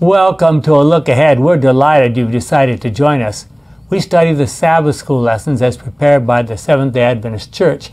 Welcome to a look ahead. We're delighted you've decided to join us. We study the Sabbath school lessons as prepared by the Seventh day Adventist Church.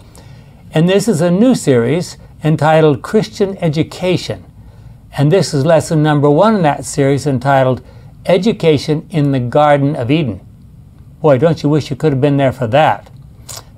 And this is a new series entitled Christian Education. And this is lesson number one in that series entitled Education in the Garden of Eden. Boy, don't you wish you could have been there for that?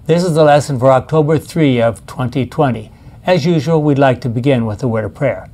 This is the lesson for October 3 of 2020. As usual, we'd like to begin with a word of prayer.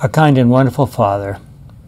Our kind and wonderful Father,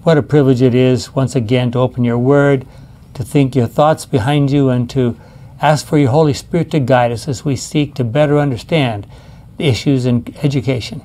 what a privilege it is once again to open your word, to think your thoughts behind you, and to ask for your Holy Spirit to guide us as we seek to better understand the issues in education.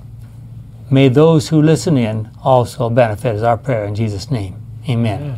May those who listen in also benefit, is our prayer in Jesus' name. Amen. Yeah.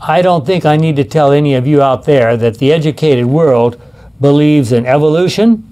I don't think I need to tell any of you out there that the educated world believes in evolution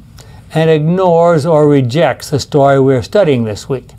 and ignores or rejects the story we're studying this week.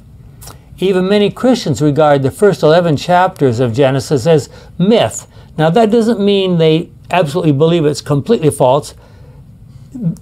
Even many Christians regard the first 11 chapters of Genesis as myth. Now, that doesn't mean they absolutely believe it's completely false.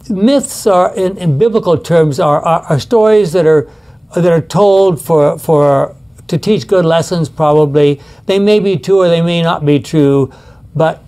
Myths are, in, in biblical terms, are, are, are, stories that are that are told for for to teach good lessons. Probably they may be true or they may not be true, but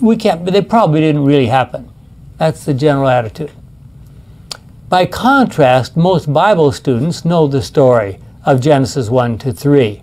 we can't. They probably didn't really happen. That's the general attitude. By contrast, most Bible students know the story of Genesis 1 to 3.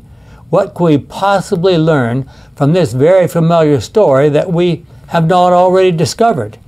What could we possibly learn from this very familiar story that we have not already discovered?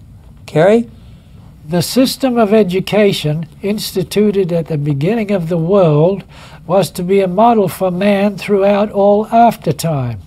Carrie? The system of education instituted at the beginning of the world was to be a model for man throughout all aftertime.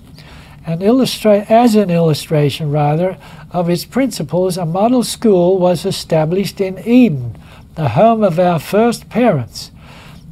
An illustra- as an illustration, rather, of its principles, a model school was established in Eden, the home of our first parents.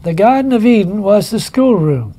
The Garden of Eden was the schoolroom.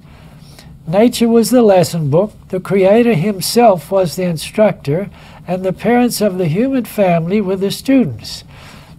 Nature was the lesson book, the Creator Himself was the instructor, and the parents of the human family were the students.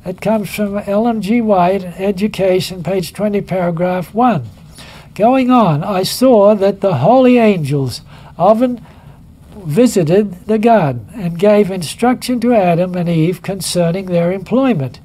It comes from Ellen G. White, Education, page 20, paragraph 1. Going on, I saw that the holy angels often visited the garden and gave instruction to Adam and Eve concerning their employment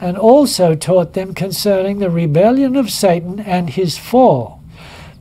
and also taught them concerning the rebellion of Satan and his fall.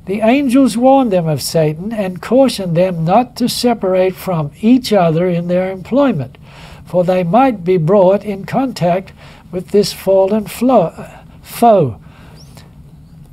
The angels warned them of Satan and cautioned them not to separate from each other in their employment, for they might be brought in contact with this fallen foe.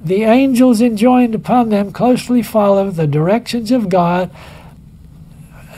The angels enjoined upon them closely follow the directions of God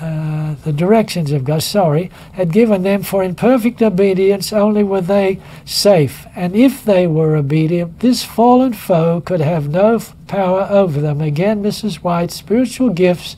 uh, the directions of God, sorry, had given them, for in perfect obedience only were they safe. And if they were obedient, this fallen foe could have no power over them. Again, Mrs. White, Spiritual Gifts,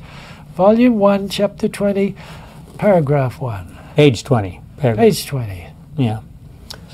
Volume 1, Chapter 20, Paragraph 1. Page 20. Paragraph. Page 20. Yeah.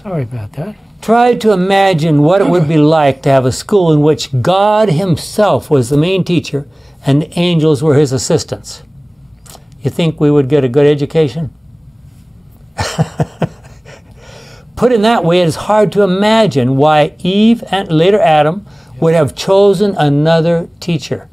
Sorry about that. Try to imagine what it would be like to have a school in which God Himself was the main teacher and the angels were His assistants. You think we would get a good education? Put in that way, it is hard to imagine why Eve and later Adam would have chosen another teacher.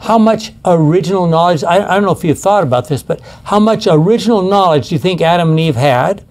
How much original knowledge, I, I don't know if you've thought about this, but how much original knowledge do you think Adam and Eve had?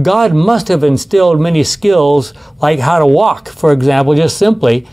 God must have instilled many skills like how to walk, for example, just simply,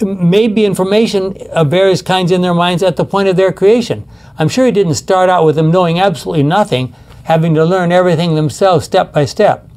maybe information of various kinds in their minds at the point of their creation. I'm sure he didn't start out with them knowing absolutely nothing, having to learn everything themselves step by step.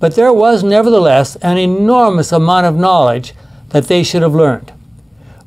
But there was nevertheless an enormous amount of knowledge that they should have learned.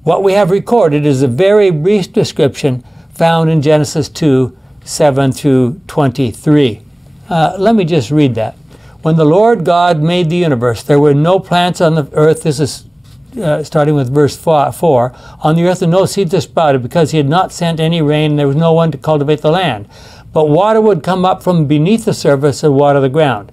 What we have recorded is a very brief description found in Genesis 2 7 through 23. Uh, let me just read that. When the Lord God made the universe, there were no plants on the earth. This is uh, starting with verse 4, on the earth and no seed that sprouted because he had not sent any rain and there was no one to cultivate the land. But water would come up from beneath the surface and water the ground.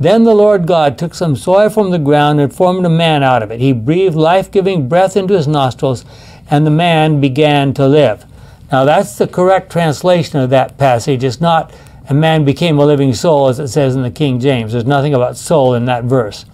Then the Lord God took some soil from the ground and formed a man out of it. He breathed life giving breath into his nostrils, and the man began to live. Now, that's the correct translation of that passage. It's not a man became a living soul, as it says in the King James. There's nothing about soul in that verse.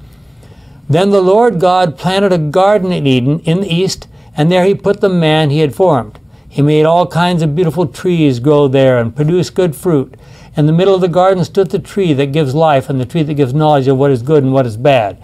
Then the Lord God planted a garden in Eden in the east, and there he put the man he had formed. He made all kinds of beautiful trees grow there and produce good fruit. In the middle of the garden stood the tree that gives life and the tree that gives knowledge of what is good and what is bad.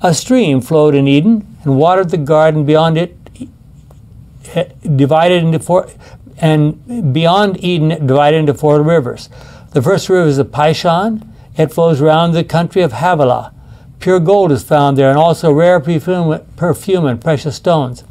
A stream flowed in Eden and watered the garden beyond it eh, divided into four, and beyond Eden, divided into four rivers. The first river is the Pishon. It flows around the country of Havilah. Pure gold is found there, and also rare perfume, perfume and precious stones.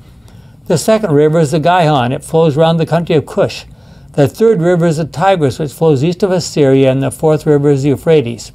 The second river is the Gihon. It flows around the country of Cush. The third river is the Tigris, which flows east of Assyria, and the fourth river is the Euphrates.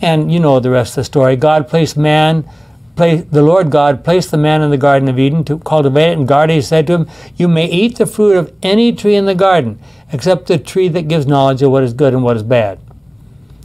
And you know the rest of the story. God placed man, the Lord God placed the man in the Garden of Eden to cultivate it and it. He said to him, You may eat the fruit of any tree in the garden, except the tree that gives knowledge of what is good and what is bad.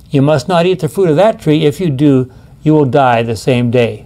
You must not eat the fruit of that tree. If you do, you will die the same day.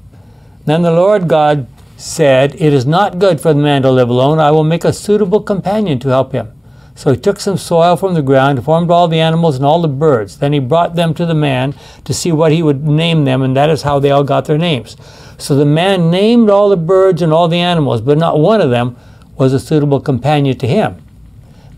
Then the Lord God said, It is not good for the man to live alone. I will make a suitable companion to help him. So he took some soil from the ground, formed all the animals and all the birds. Then he brought them to the man to see what he would name them, and that is how they all got their names. So the man named all the birds and all the animals, but not one of them was a suitable companion to him.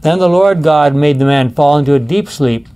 Then the Lord God made the man fall into a deep sleep,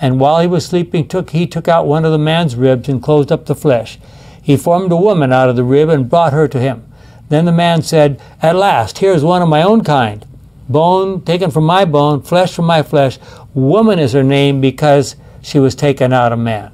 and while he was sleeping, took, he took out one of the man's ribs and closed up the flesh. He formed a woman out of the rib and brought her to him. Then the man said, At last, here is one of my own kind, bone taken from my bone, flesh from my flesh. Woman is her name because she was taken out of man.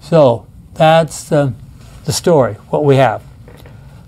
So that's the, the story, what we have.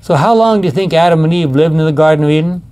So, how long do you think Adam and Eve lived in the Garden of Eden?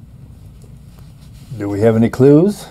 Do we have any clues?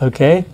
Okay.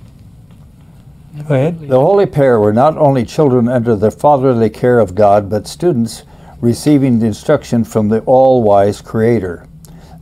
Go ahead. The holy pair were not only children under the fatherly care of God, but students receiving instruction from the all wise Creator.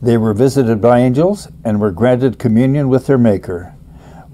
They were visited by angels and were granted communion with their Maker,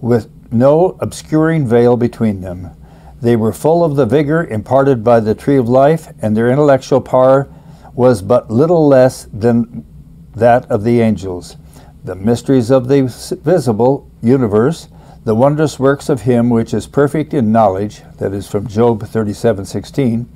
with no obscuring veil between them. They were full of the vigor imparted by the tree of life, and their intellectual power was but little less than that of the angels. The mysteries of the visible universe, the wondrous works of him which is perfect in knowledge, that is from Job 37:16,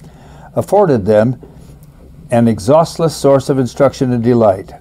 afforded them an exhaustless source of instruction and delight.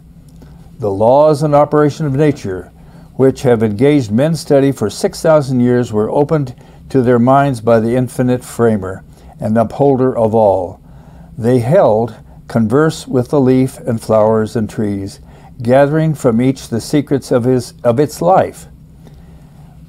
The laws and operation of nature, which have engaged men's study for 6,000 years, were opened to their minds by the infinite framer and upholder of all. They held converse with the leaf and flowers and trees, gathering from each the secrets of, his, of its life.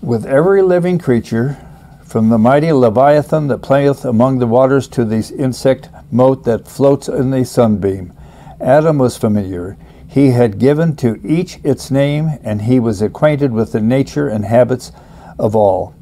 With every living creature, from the mighty Leviathan that playeth among the waters to the insect mote that floats in the sunbeam. Adam was familiar. He had given to each its name, and he was acquainted with the nature and habits of all.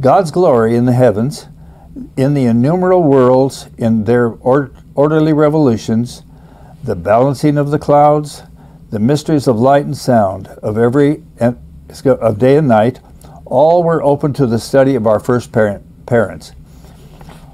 God's glory in the heavens, in the innumerable worlds, in their or- orderly revolutions, the balancing of the clouds, the mysteries of light and sound, of every of day and night, all were open to the study of our first parent, parents.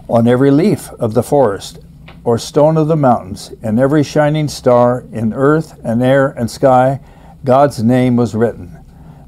On every leaf of the forest, or stone of the mountains, and every shining star in earth and air and sky, God's name was written.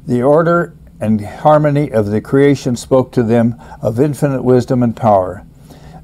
The order and harmony of the creation spoke to them of infinite wisdom and power.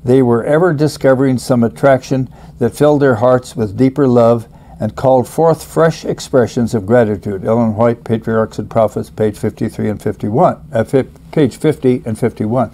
They were ever discovering some attraction that filled their hearts with deeper love and called forth fresh expressions of gratitude. Ellen White, Patriarchs and Prophets, page 53 and 51, uh, page 50 and 51.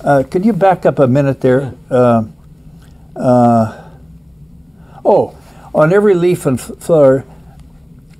Uh, could you back up a minute there? Uh, uh, oh, on every leaf and flower,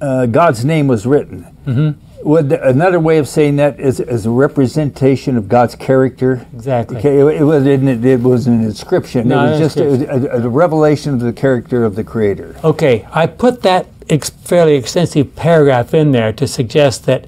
uh, God's name was written. Mm-hmm. Would another way of saying that is, is a representation of God's character. Exactly. Okay, it, it was it, it was an inscription. No, it was just a, a, a, revelation of the character of the Creator. Okay, I put that ex- fairly extensive paragraph in there to suggest that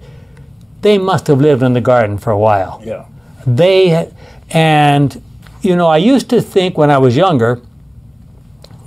they must have lived in the garden for a while. Yeah. They and you know, I used to think when I was younger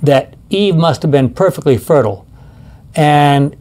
that Eve must have been perfectly fertile. And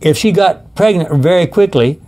if she got pregnant very quickly,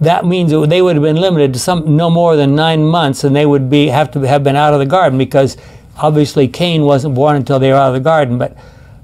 that means that they would have been limited to some no more than nine months, and they would be have to have been out of the garden because obviously Cain wasn't born until they were out of the garden. But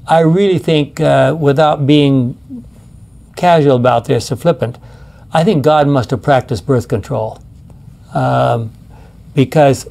I really think, uh, without being casual about this or flippant, I think God must have practiced birth control um, because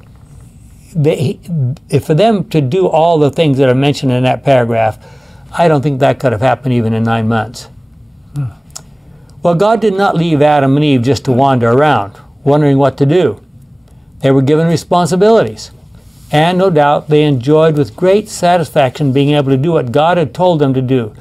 they, if for them to do all the things that are mentioned in that paragraph, I don't think that could have happened even in nine months. Well, God did not leave Adam and Eve just to wander around, wondering what to do. They were given responsibilities. And no doubt they enjoyed with great satisfaction being able to do what God had told them to do.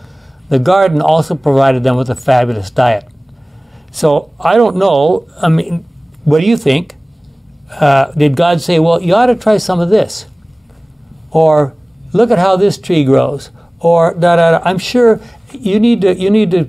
the garden also provided them with a fabulous diet. So I don't know. I mean, what do you think? Uh, did God say, well, you ought to try some of this? Or look at how this tree grows? Or da da da. I'm sure you need to you need to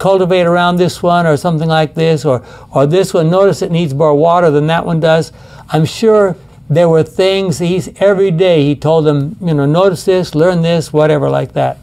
cultivate around this one or something like this or or this one. Notice it needs more water than that one does. I'm sure there were things he's every day he told them you know notice this learn this whatever like that.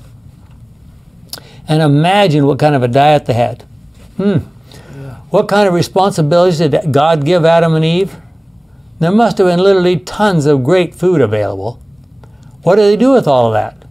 And imagine what kind of a diet they had. Hmm. What kind of responsibilities did god give adam and eve? There must have been literally tons of great food available. What did they do with all of that?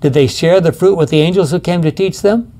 Did they share the fruit with the angels who came to teach them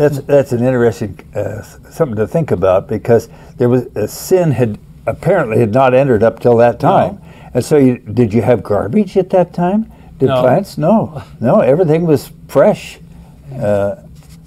That's that's an interesting uh, something to think about because there was uh, sin had apparently had not entered up till that time, and so you, did you have garbage at that time? Did No. plants? No, no. Everything was fresh. Uh,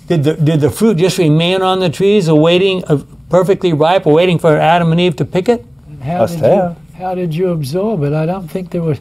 Did the, did the fruit just remain on the trees, awaiting, uh, perfectly ripe, awaiting for Adam and Eve to pick it? How Must did you have. how did you absorb it? I don't think there were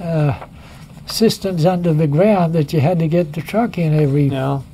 uh, systems under the ground that you had to get the truck in every No.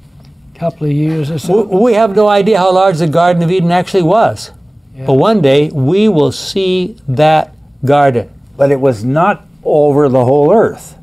Couple of years or We, so. we have no idea how large the Garden of Eden actually was. Yeah. But one day we will see that garden. but it was not over the whole earth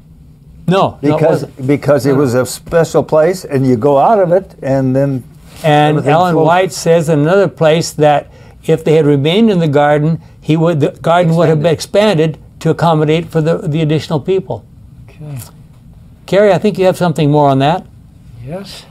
No, no, it because because it was a special place, and you go out of it, and then and Ellen flows- White says in another place that if they had remained in the garden, he would the garden would have been expanded to accommodate for the, the additional people. Okay. Carrie, I think you have something more on that. Yes.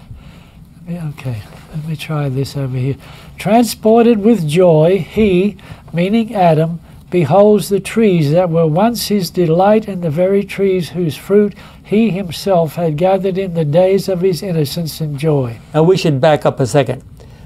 Yeah, okay. Let me try this over here. Transported with joy, he, meaning Adam, beholds the trees that were once his delight and the very trees whose fruit he himself had gathered in the days of his innocence and joy. Now we should back up a second.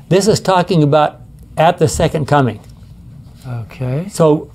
This is talking about at the second coming. Okay. So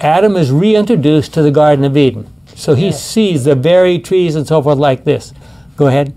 Adam is reintroduced to the Garden of Eden. So he Yeah. sees the very trees and so forth like this. Go ahead.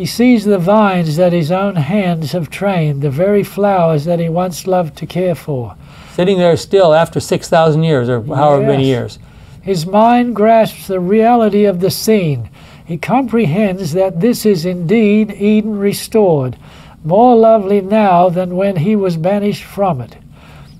He sees the vines that his own hands have trained, the very flowers that he once loved to care for. Sitting there still after 6,000 years or however many years. His mind grasps the reality of the scene. He comprehends that this is indeed Eden restored, more lovely now than when he was banished from it.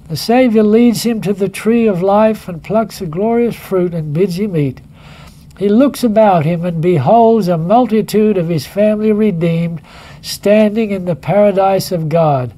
The Savior leads him to the tree of life and plucks a glorious fruit and bids him eat. He looks about him and beholds a multitude of his family redeemed, standing in the paradise of God.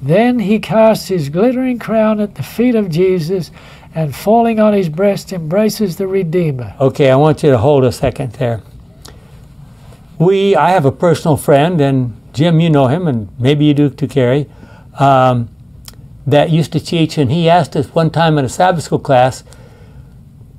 Then he casts his glittering crown at the feet of Jesus and falling on his breast embraces the Redeemer. Okay, I want you to hold a second there. We, I have a personal friend, and Jim, you know him, and maybe you do too, Carrie, um, that used to teach, and he asked us one time in a Sabbath school class,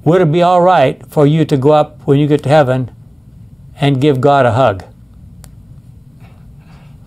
would it be all right for you to go up when you get to heaven and give God a hug?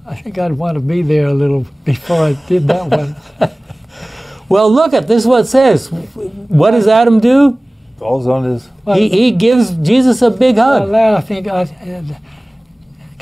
I think I'd want to be there a little before I did that one. Well, look at this. Is what it says. What does Adam do? falls on his. Well, He, he gives Jesus a big well, hug. that I think I, uh,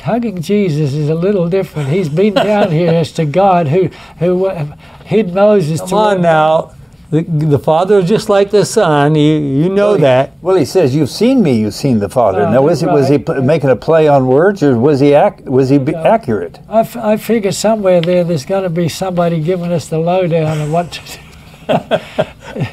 hugging Jesus is a little different. He's been down here as to God who who uh, hid Moses. Come toward- on now. The, the Father is just like the Son. You, you know that. Well, he says, "You've seen me. You've seen the Father." Oh, now, was he was he right. making a play on words, or was he ac- was he accurate? I, f- I figure somewhere there, there's got to be somebody giving us the lowdown on what to do.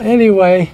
anyway,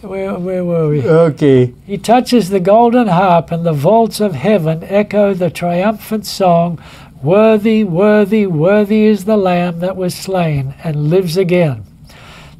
where, where were we? Okay. He touches the golden harp, and the vaults of heaven echo the triumphant song Worthy, worthy, worthy is the Lamb that was slain and lives again.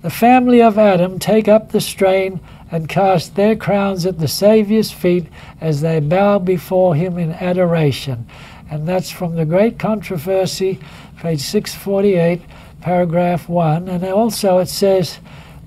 The family of Adam take up the strain and cast their crowns at the Saviour's feet as they bow before him in adoration. And that's from the Great Controversy, page 648, paragraph 1. And also it says,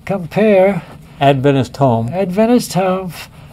compare Adventist home. Adventist Home,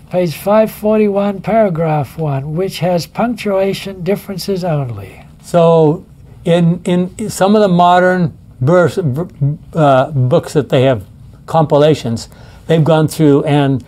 page 541, paragraph 1, which has punctuation differences only. So, in in some of the modern verse, uh, books that they have compilations, they've gone through and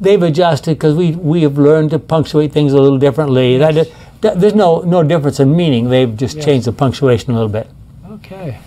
they've adjusted because we we have learned to punctuate things a little differently. Is- that- there's no no difference in meaning. They've just Yes. changed the punctuation a little bit. Okay.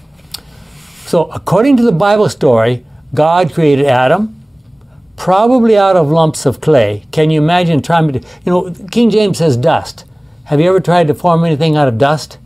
So, according to the Bible story, God created Adam, probably out of lumps of clay. Can you imagine trying to, you know, King James says dust. Have you ever tried to form anything out of dust?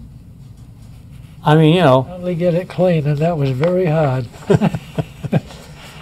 I mean, you know. Get it clean, and that was very hard.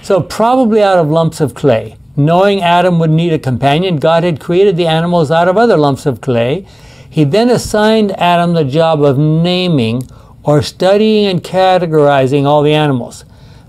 so, probably out of lumps of clay. Knowing Adam would need a companion, God had created the animals out of other lumps of clay. He then assigned Adam the job of naming or studying and categorizing all the animals.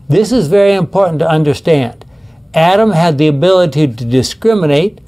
This is very important to understand. Adam had the ability to discriminate,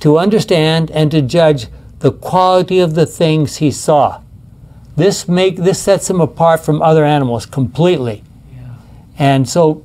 to understand, and to judge the quality of the things he saw. This make this sets him apart from other animals completely. Yeah. And so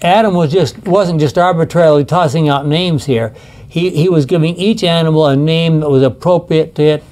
Adam was just wasn't just arbitrarily tossing out names here. He he was giving each animal a name that was appropriate to it,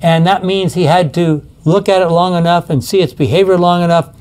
and that means he had to look at it long enough and see its behavior long enough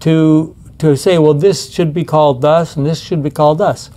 to to say, well, this should be called thus and this should be called thus.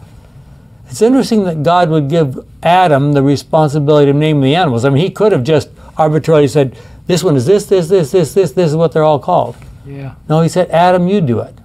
It's interesting that God would give Adam the responsibility of naming the animals. I mean, he could have just arbitrarily said, this one is this, this, this, this, this, this is what they're all called. Yeah. No, he said, Adam, you do it.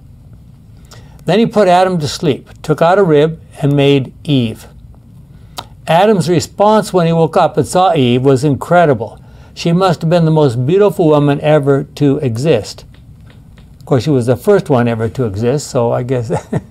Then he put Adam to sleep, took out a rib, and made Eve. Adam's response when he woke up and saw Eve was incredible. She must have been the most beautiful woman ever to exist. Of course, she was the first one ever to exist, so I guess.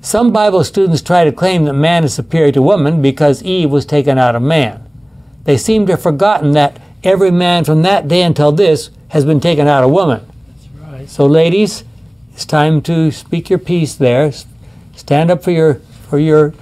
Some Bible students try to claim that man is superior to woman because Eve was taken out of man. They seem to have forgotten that every man from that day until this has been taken out of woman. That's right. So, ladies, it's time to speak your piece there. Stand up for your for your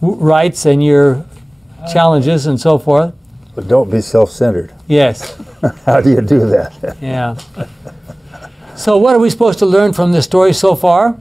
rights and your challenges and so forth. But don't be self-centered. Yes. How do you do that? Yeah. So, what are we supposed to learn from this story so far?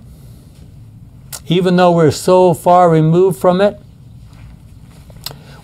Even though we're so far removed from it?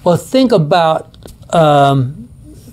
Well, think about um,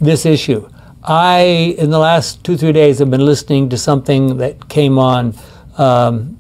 this issue. I, in the last two, three days, have been listening to something that came on um,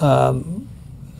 um,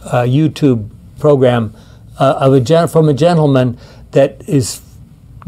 a YouTube program uh, of a gen- from a gentleman that is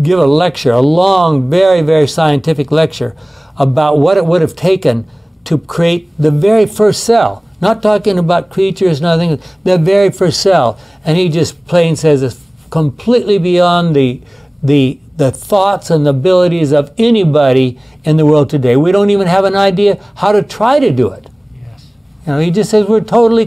give a lecture, a long, very, very scientific lecture about what it would have taken to create the very first cell. Not talking about creatures, nothing, the very first cell. And he just plain says it's completely beyond the, the, the thoughts and the abilities of anybody in the world today. We don't even have an idea how to try to do it. Yes. You know, he just says we're totally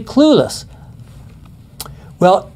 clueless. Well,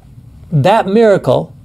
that miracle,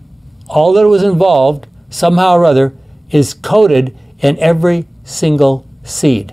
all that was involved, somehow or other, is coded in every single seed.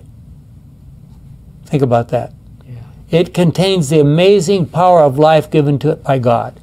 Think about that. Yeah. It contains the amazing power of life given to it by God.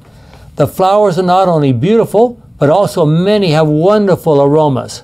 The flowers are not only beautiful, but also many have wonderful aromas.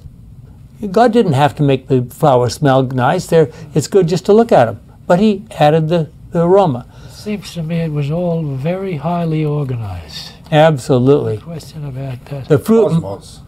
God didn't have to make the flowers smell nice. They're, it's good just to look at them. But He added the, the aroma. Seems to me it was all very highly organized. Absolutely. Question about that. The fruit, Cosmos.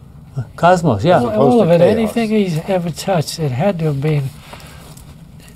cosmos, yeah. all, all of it, chaos. anything he's ever touched, it had to have been.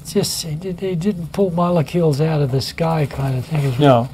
Just he, did, he didn't pull molecules out of the sky, kind of thing. It's- No.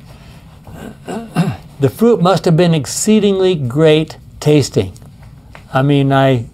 The fruit must have been exceedingly great tasting. I mean, I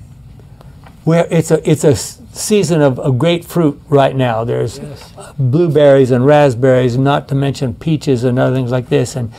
where it's a it's a season of, of great fruit right now. There's Yes. blueberries and raspberries, not to mention peaches and other things like this. And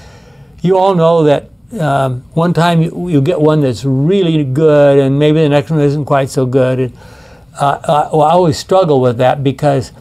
you all know that um, one time you, you get one that's really good, and maybe the next one isn't quite so good. And, uh, I, well, I always struggle with that because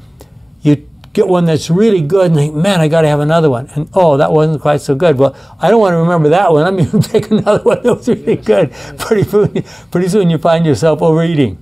get one that's really good and think, man, I got to have another one. And oh, that wasn't quite so good. Well, I don't want to remember that one. I'm going to take another one that was really good. Pretty, soon- pretty soon you find yourself overeating.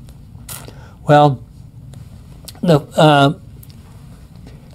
Well, the, uh,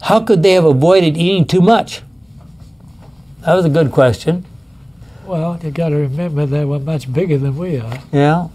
how could they have avoided eating too much? That was a good question. Well, you got to remember they were much bigger than we are. Yeah.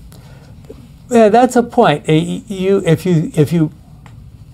Yeah, that's a point. Uh, You, if you if you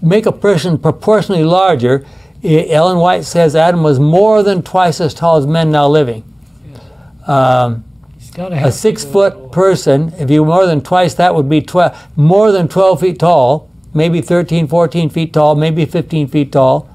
make a person proportionally larger, eh, Ellen White says Adam was more than twice as tall as men now living. Um, He's got to a six foot person, if you more than twice that would be 12, more than 12 feet tall, maybe 13, 14 feet tall, maybe 15 feet tall.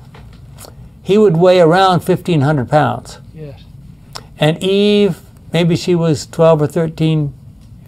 He would weigh around 1,500 pounds. Yes. And Eve, maybe she was 12 or 13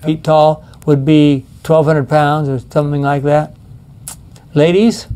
feet tall, would be 1,200 pounds or something like that. Ladies,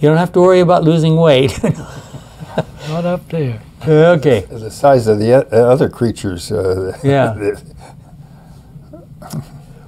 you don't have to worry about losing weight. Not up there. Okay. The size of the other creatures. Uh, Yeah.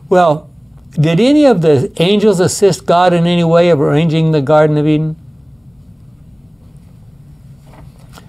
Well, did any of the angels assist God in any way of arranging the Garden of Eden?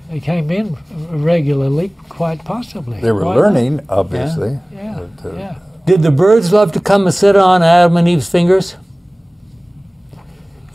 They came in regularly, quite possibly. they were Why not? learning, obviously. Yeah, But, uh, yeah. Did the birds love to come and sit on Adam and Eve's fingers?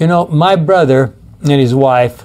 You know, my brother and his wife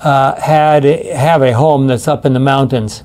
uh, had have a home that's up in the mountains,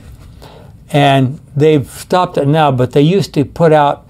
and they've stopped it now. But they used to put out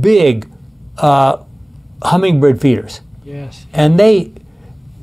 big uh, hummingbird feeders, Yes. and they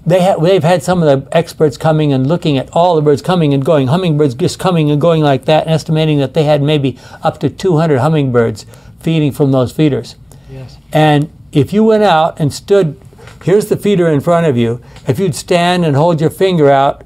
they ha- they've had some of the experts coming and looking at all the birds coming and going, hummingbirds just coming and going like that, and estimating that they had maybe up to 200 hummingbirds feeding from those feeders. Yes. And if you went out and stood, here's the feeder in front of you. If you'd stand and hold your finger out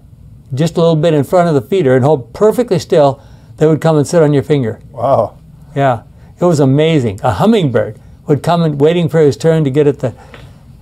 just a little bit in front of the feeder and hold perfectly still, they would come and sit on your finger. wow. Yeah, it was amazing. A hummingbird would come and waiting for his turn to get at the.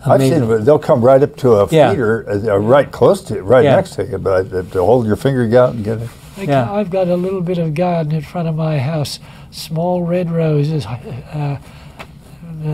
I've seen Amazing. They'll come right up to a Yeah. feeder, uh, uh, right close to, it, right Yeah. next to you, but uh, to hold your finger out and get it. I Yeah. ca- I've got a little bit of garden in front of my house. Small red roses. Uh,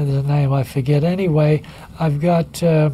the name I forget. Anyway, I've got uh,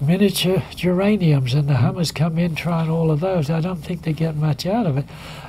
miniature geraniums, and the hummers come in trying all of those. I don't think they get much out of it,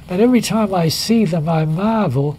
but every time I see them, I marvel.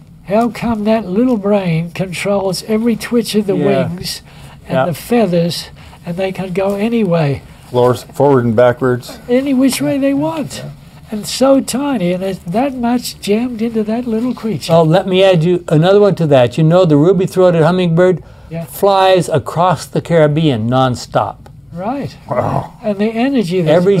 How come that little brain controls every twitch of the Yeah. wings and Yeah. the feathers, and they can go any way Floors forward and backwards. any which way they want. And so tiny, and it's that much jammed into that little creature. Oh, let me add you another one to that. You know, the ruby-throated hummingbird Yeah. flies across the Caribbean nonstop Right. Wow. And the energy every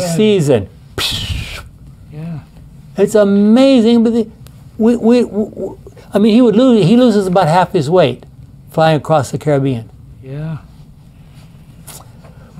season. Yeah. It's amazing, but the, we, we, we, I mean, he would lose. He loses about half his weight flying across the Caribbean. Yeah.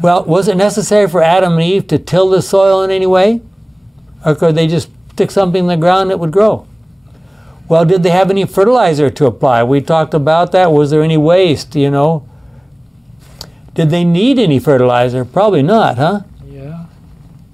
Well, was it necessary for Adam and Eve to till the soil in any way, or could they just stick something in the ground that would grow? Well, did they have any fertilizer to apply? We talked about that. Was there any waste? You know. Did they need any fertilizer? Probably not, huh? Yeah.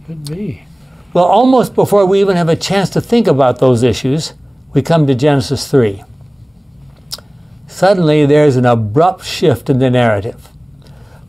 Could be. Well, almost before we even have a chance to think about those issues, we come to Genesis 3. Suddenly, there's an abrupt shift in the narrative.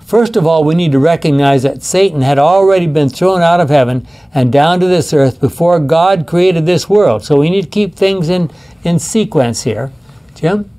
First of all, we need to recognize that Satan had already been thrown out of heaven and down to this earth before God created this world. So we need to keep things in, in sequence here. Jim?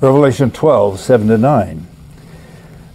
Revelation 12, 7 to 9.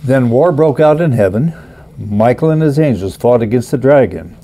Then war broke out in heaven. Michael and his angels fought against the dragon,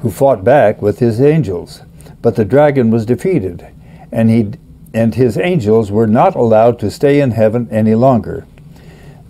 who fought back with his angels. But the dragon was defeated, and he and his angels were not allowed to stay in heaven any longer.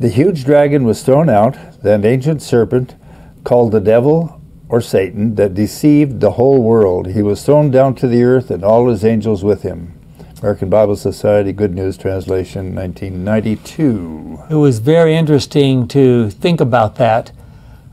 The huge dragon was thrown out, that ancient serpent called the devil or Satan that deceived the whole world. He was thrown down to the earth and all his angels with him. American Bible Society Good News Translation 1992. It was very interesting to think about that.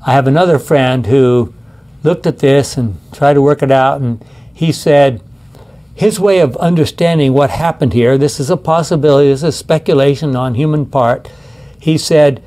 I have another friend who looked at this and tried to work it out, and he said his way of understanding what happened here this is a possibility, this is speculation on human part. He said,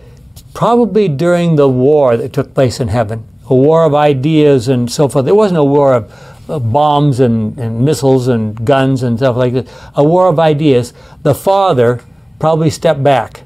probably during the war that took place in heaven, a war of ideas and so forth. There wasn't a war of, of bombs and, and missiles and guns and stuff like that. A war of ideas. The father probably stepped back,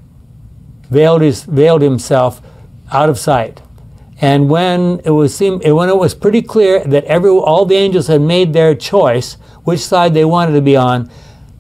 veiled his veiled himself out of sight. And when it was seem, when it was pretty clear that every all the angels had made their choice, which side they wanted to be on,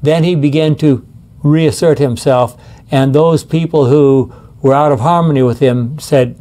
then he began to reassert himself. And those people who were out of harmony with him said,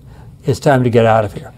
"It's time to get out of here."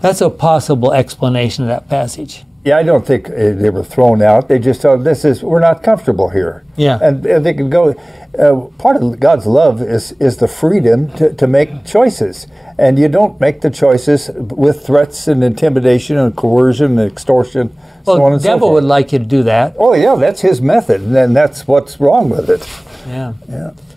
That's a possible explanation of that passage. Yeah, I don't think uh, they were thrown out. They just thought this is we're not comfortable here. Yeah. and they could go. Uh, part of God's love is is the freedom to, to make choices, and you don't make the choices with threats and intimidation and coercion and extortion. Well, so on and so devil forth. would like you to do that. Oh yeah, that's his method, and then that's what's wrong with it. Yeah. Yeah.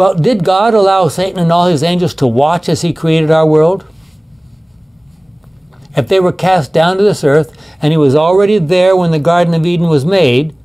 Well, did God allow Satan and all his angels to watch as he created our world? If they were cast down to this earth and he was already there when the Garden of Eden was made,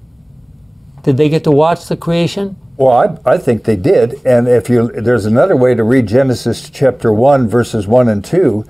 did they get to watch the creation? Well, I, I think they did, and if you there's another way to read Genesis chapter one verses one and two,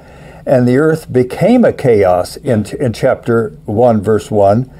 and the earth became a chaos in, in chapter 1, verse 1.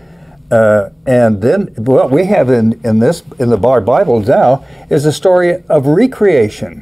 Uh, and then what we have in, in this in the Bar Bible now is a story of recreation,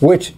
which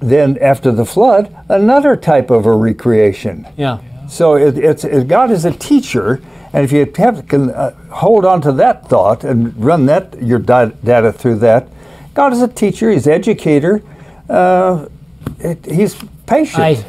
then after the flood, another type of a recreation. Yeah. So it, it's it, God is a teacher, and if you have, can uh, hold on to that thought and run that your di- data through that, God is a teacher. He's educator. Uh, it, he's patient. I,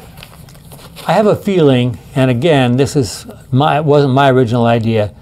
I have a feeling, and again, this is my wasn't my original idea,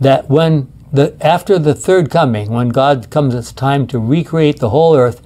that when the after the third coming, when God comes, it's time to recreate the whole earth.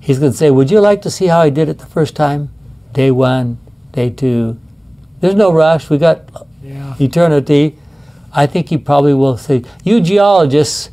He's going to say, "Would you like to see how I did it the first time? Day one, day two. There's no rush. We got Yeah. eternity." I think he probably will say, "You geologists,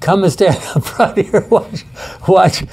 come and stand up front here. Watch, watch.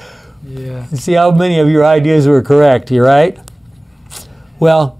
Yeah. See how many of your ideas were correct. You're right? Well,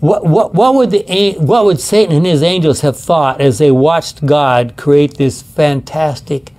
what what what would the what would Satan and his angels have thought as they watched God create this fantastic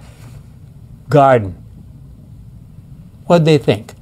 garden? What did they think?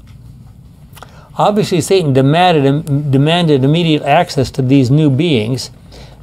Obviously, Satan demanded demanded immediate access to these new beings,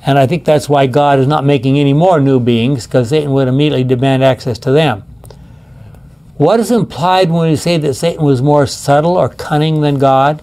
and I think that's why God is not making any more new beings because Satan would immediately demand access to them. What is implied when we say that Satan was more subtle or cunning than God?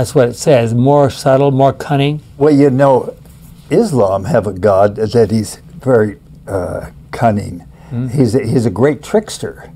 That's what it says more subtle, more cunning. Well, you know, Islam have a God that he's very uh, cunning. He's a, he's a great trickster,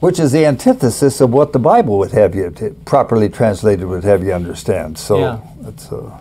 which is the antithesis of what the Bible would have you t- properly translated would have you understand. So Yeah. that's uh,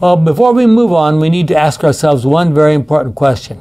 Well, before we move on, we need to ask ourselves one very important question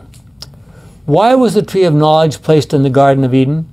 Why was the tree of knowledge placed in the Garden of Eden?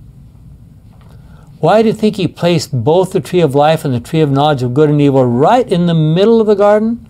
Why do you think he placed both the tree of life and the tree of knowledge of good and evil right in the middle of the garden?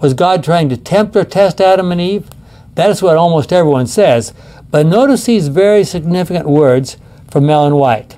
Was God trying to tempt or test Adam and Eve? That is what almost everyone says. But notice these very significant words from Ellen White.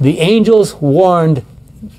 The angels warned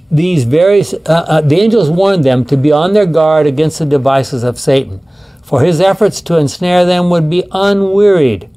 these very uh, uh, the angels warned them to be on their guard against the devices of Satan, for his efforts to ensnare them would be unwearied.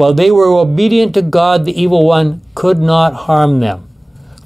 While they were obedient to God, the evil one could not harm them.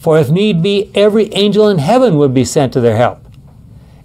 For if need be, every angel in heaven would be sent to their help.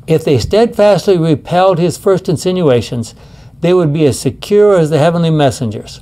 If they steadfastly repelled his first insinuations, they would be as secure as the heavenly messengers.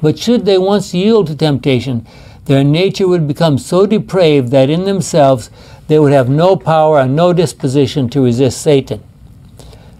But should they once yield to temptation, their nature would become so depraved that in themselves they would have no power and no disposition to resist Satan.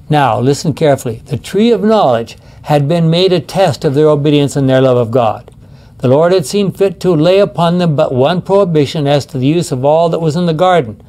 Now, listen carefully. The tree of knowledge had been made a test of their obedience and their love of God. The Lord had seen fit to lay upon them but one prohibition as to the use of all that was in the garden.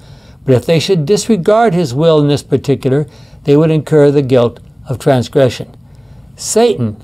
But if they should disregard his will in this particular, they would incur the guilt of transgression. Satan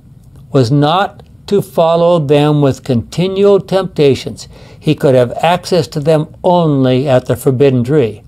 was not to follow them with continual temptations. He could have access to them only at the forbidden tree.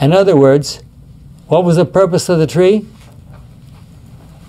In other words, what was the purpose of the tree?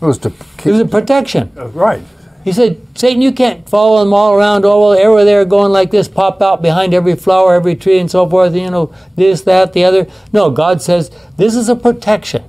It was to It was a protection. uh, right. He said, Satan, you can't follow them all around, oh, well, everywhere they're going like this, pop out behind every flower, every tree, and so forth, you know, this, that, the other. No, God says this is a protection.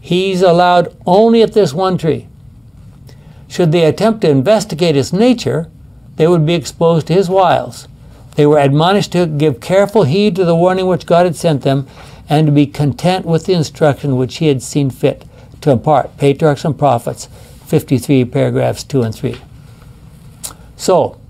He's allowed only at this one tree. Should they attempt to investigate its nature, they would be exposed to his wiles. They were admonished to give careful heed to the warning which God had sent them, and to be content with the instruction which he had seen fit to impart. Patriarchs and Prophets, 53 paragraphs 2 and 3. So,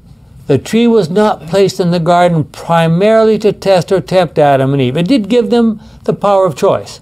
the tree was not placed in the garden primarily to test or tempt Adam and Eve. It did give them the power of choice.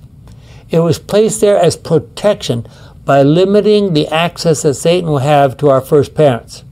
It was placed there as protection by limiting the access that Satan will have to our first parents.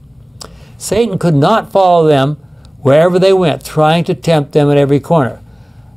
Satan could not follow them wherever they went, trying to tempt them at every corner.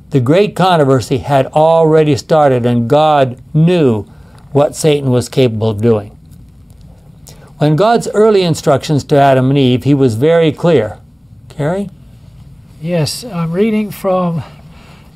The great controversy had already started, and God knew what Satan was capable of doing. When God's early instructions to Adam and Eve, he was very clear. Carrie? Yes, I'm reading from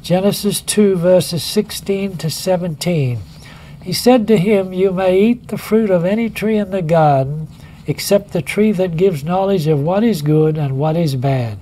Genesis 2, verses 16 to 17. He said to him, You may eat the fruit of any tree in the garden, except the tree that gives knowledge of what is good and what is bad.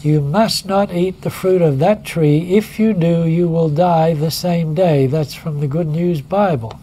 You must not eat the fruit of that tree. If you do, you will die the same day. That's from the Good News Bible.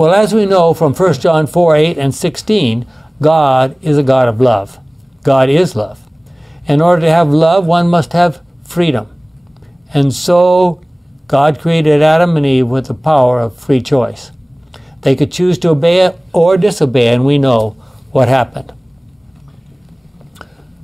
Well, as we know from 1 John 4 8 and 16, God is a God of love. God is love. In order to have love, one must have freedom. And so God created Adam and Eve with the power of free choice. They could choose to obey or disobey, and we know what happened.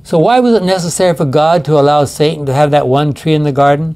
So, why was it necessary for God to allow Satan to have that one tree in the garden?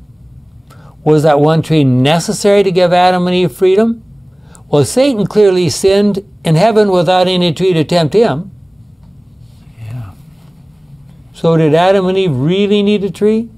Was that one tree necessary to give Adam and Eve freedom? Well, Satan clearly sinned in heaven without any tree to tempt him. Yeah. So, did Adam and Eve really need a tree?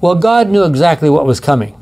Well, God knew exactly what was coming.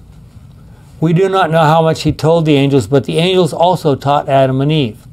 We do not know how much He told the angels, but the angels also taught Adam and Eve.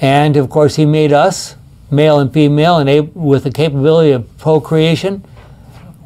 And of course, He made us, male and female, and with the capability of procreation,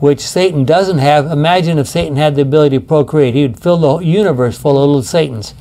which Satan doesn't have. Imagine if Satan had the ability to procreate, he would fill the universe full of little Satans.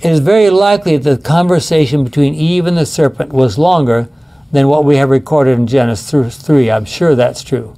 It is very likely that the conversation between Eve and the serpent was longer than what we have recorded in Genesis 3. I'm sure that's true.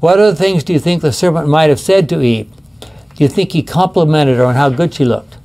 What other things do you think the serpent might have said to Eve? Do you think he complimented her on how good she looked?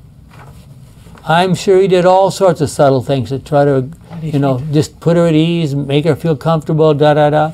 I'm sure he did all sorts of subtle things to try to, you know, just put her at ease, make her feel comfortable, da da da.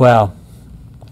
Well,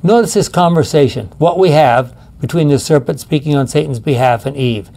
notice this conversation, what we have between the serpent speaking on Satan's behalf and Eve.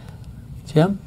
Jim?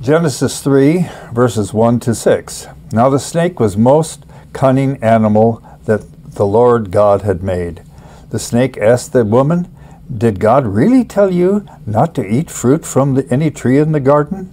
Genesis 3, verses 1 to 6. Now the snake was most cunning animal that the Lord God had made. The snake asked the woman, Did God really tell you not to eat fruit from the, any tree in the garden?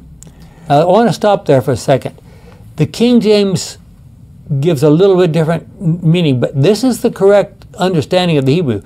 Now, I want to stop there for a second. The King James gives a little bit different meaning, but this is the correct understanding of the Hebrew.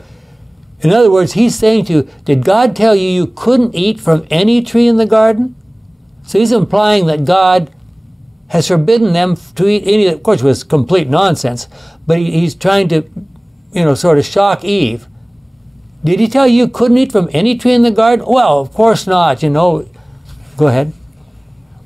In other words, he's saying to you, Did God tell you you couldn't eat from any tree in the garden? So he's implying that God has forbidden them to eat any, of course, it was complete nonsense, but he, he's trying to, you know, sort of shock Eve. Did he tell you you couldn't eat from any tree in the garden? Well, of course not, you know. Go ahead.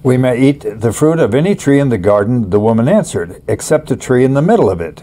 We may eat the fruit of any tree in the garden, the woman answered, except the tree in the middle of it.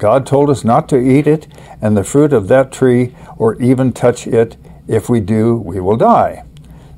God told us not to eat it, and the fruit of that tree, or even touch it. If we do, we will die.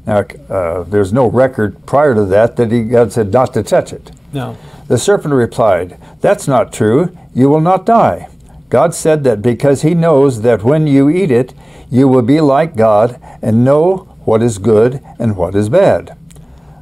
Now, uh, there's no record prior to that that he, God said not to touch it. No. The serpent replied, That's not true. You will not die. God said that because he knows that when you eat it, you will be like God and know what is good and what is bad.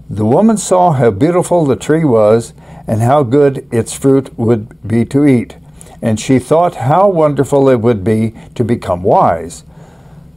The woman saw how beautiful the tree was and how good its fruit would be to eat, and she thought how wonderful it would be to become wise.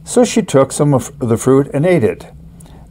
So she took some of the fruit and ate it.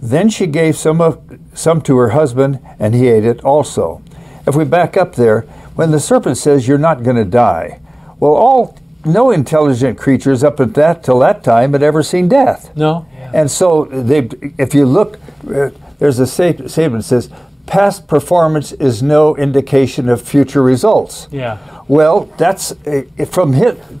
Then she gave some of some to her husband, and he ate it also. If we back up there, when the serpent says you're not going to die, well, all no intelligent creatures up at that till that time had ever seen death. No. And so they, if you look, uh, there's a statement that says, "Past performance is no indication of future results." Yeah. Well, that's uh, from his,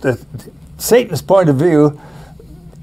the, Satan's point of view.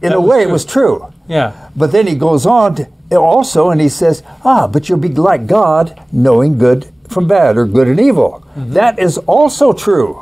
In That a way, true. it was true. Yeah. But then he goes on to, also and he says, Ah, but you'll be like God, knowing good from bad or good and evil. That is also true.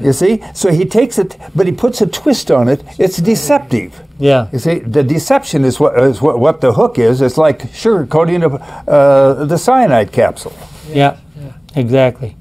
You see? So he takes it, but he puts a twist on it. It's deceptive. Yeah. You see, the deception is what, is what, what the hook is. It's like sugarcoating of, uh, the cyanide capsule. Yeah, exactly.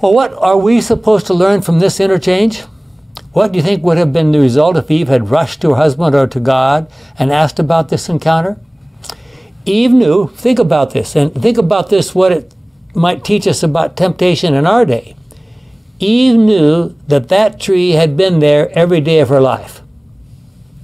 Well, what are we supposed to learn from this interchange? What do you think would have been the result if Eve had rushed to her husband or to God and asked about this encounter? Eve knew, think about this, and think about this, what it might teach us about temptation in our day. Eve knew that that tree had been there every day of her life.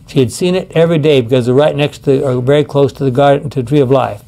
She had seen it every day because was right next to, or very close to the garden, to the tree of life.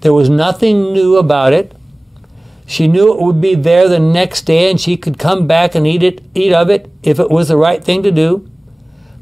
There was nothing new about it. She knew it would be there the next day and she could come back and eat it eat of it if it was the right thing to do.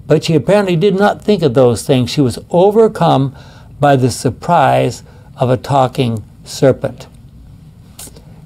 But she apparently did not think of those things. She was overcome by the surprise of a talking serpent.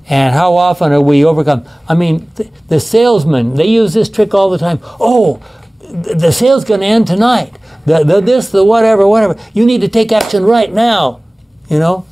And how often are we overcome? I mean, th- the salesmen, they use this trick all the time. Oh, th- the sale's going to end tonight. The, the this, the whatever, whatever. You need to take action right now. You know?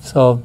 So,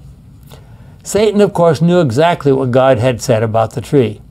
Satan, of course, knew exactly what God had said about the tree.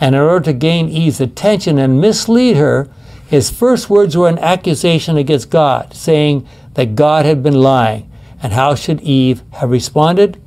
And in order to gain Eve's attention and mislead her, his first words were an accusation against God, saying that God had been lying. And how should Eve have responded?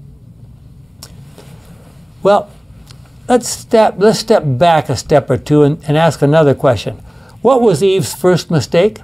Well, let's step let's step back a step or two and, and ask another question. What was Eve's first mistake?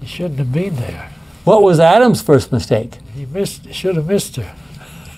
She shouldn't have been there. What was Adam's first mistake? He missed. Should have missed her.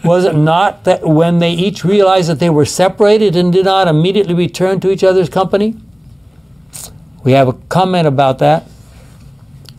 Was it not that when they each realized that they were separated and did not immediately return to each other's company? We have a comment about that.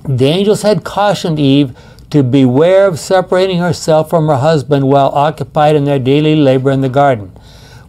The angels had cautioned Eve to beware of separating herself from her husband while occupied in their daily labor in the garden.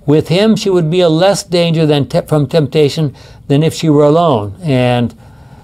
With him, she would be a less danger than te- from temptation than if she were alone. And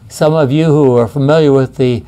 some of you who are familiar with the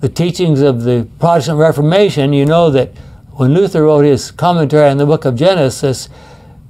the teachings of the Protestant Reformation, you know that when Luther wrote his commentary on the book of Genesis,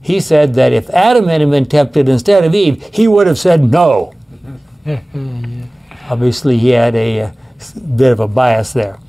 he said that if Adam had been tempted instead of Eve, he would have said no. Obviously, he had a, a bit of a bias there.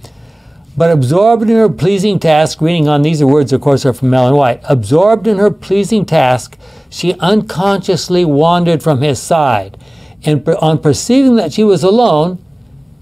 But absorbed in her pleasing task, reading on these words, of course, are from Ellen White. Absorbed in her pleasing task, she unconsciously wandered from his side. And on perceiving that she was alone,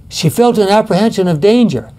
she felt an apprehension of danger.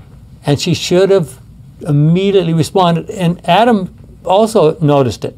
And she should have immediately responded. And Adam also noticed it,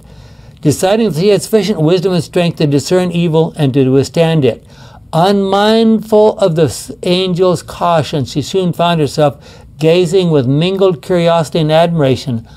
deciding that he had sufficient wisdom and strength to discern evil and to withstand it. Unmindful of the angel's caution, she soon found herself gazing with mingled curiosity and admiration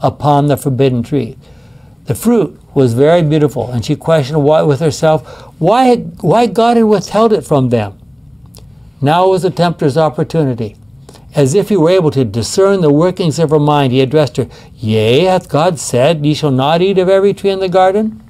upon the forbidden tree. The fruit was very beautiful, and she questioned why, with herself why, why God had withheld it from them. Now was the tempter's opportunity. As if he were able to discern the workings of her mind, he addressed her, Yea, hath God said, Ye shall not eat of every tree in the garden?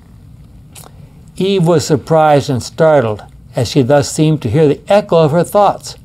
Eve was surprised and startled as she thus seemed to hear the echo of her thoughts.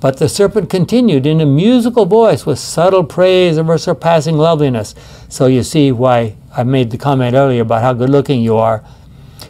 But the serpent continued in a musical voice with subtle praise of her surpassing loveliness. So you see why I made the comment earlier about how good looking you are.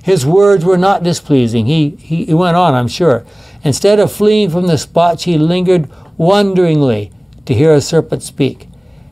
His words were not displeasing. He, he, he went on, I'm sure. Instead of fleeing from the spot, she lingered wonderingly to hear a serpent speak.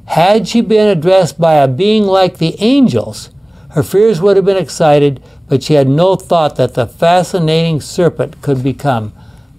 Had she been addressed by a being like the angels, her fears would have been excited, but she had no thought that the fascinating serpent could become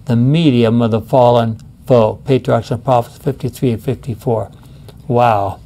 the medium of the fallen foe. Patriarchs and Prophets 53 and 54. Wow.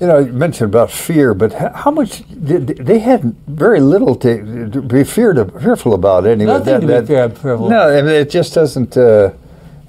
You know, you mentioned about fear, but how much did they had very little to, to be feared fearful about anyway. Nothing that, to that, be fear, fearful. No, I mean, it just doesn't. Uh,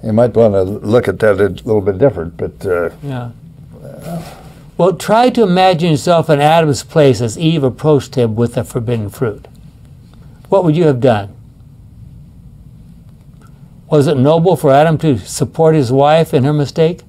you might want to look at that a little bit different, but uh, Yeah. Well, try to imagine yourself in Adam's place as Eve approached him with the forbidden fruit. What would you have done? Was it noble for Adam to support his wife in her mistake?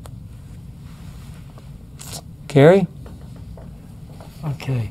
Carrie? Okay.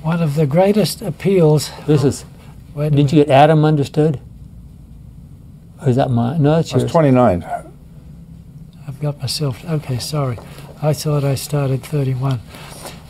One of the greatest appeals. This is. Wait a Did minute. you get Adam understood? Or is that mine? No, that's I was yours. 29. I've got myself. Okay, sorry. I thought I started 31.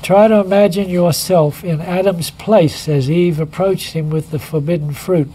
Try to imagine yourself in Adam's place as Eve approached him with the forbidden fruit.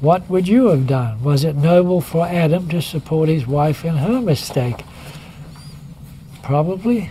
What would you have done? Was it noble for Adam to support his wife in her mistake? Probably.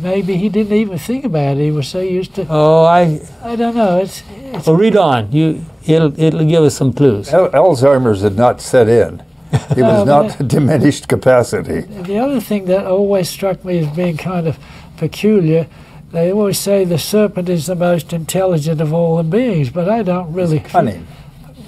Maybe he didn't even think about it. He was so used to. Oh, I. I don't know. It's. it's Well, read on. You. It'll. It'll give us some clues. Al- Alzheimer's had not set in. It was Oh, not but- diminished capacity. The other thing that always struck me as being kind of peculiar, they always say the serpent is the most intelligent of all the beings, but I don't really. Cunning.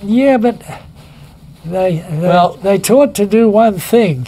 Yeah, but they they, Well- they taught to do one thing.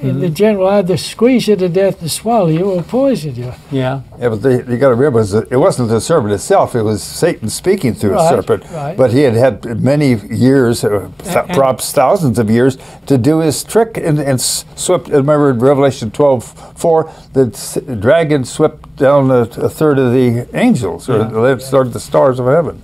In the general, either squeeze you to death and swallow you or poison you. Yeah. Yeah, but they, you got to remember, it was- it wasn't the serpent itself. It was Satan speaking through a serpent. right. But he had had many years, uh, th- And- perhaps thousands of years, to do his trick and, and swept. Remember in Revelation 12 4, the dragon swept down a, a third of the angels, or Yeah. started the stars of heaven.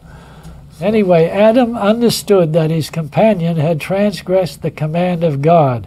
Anyway, Adam understood that his companion had transgressed the command of God,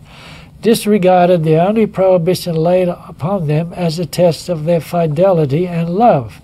disregarded the only prohibition laid upon them as a test of their fidelity and love.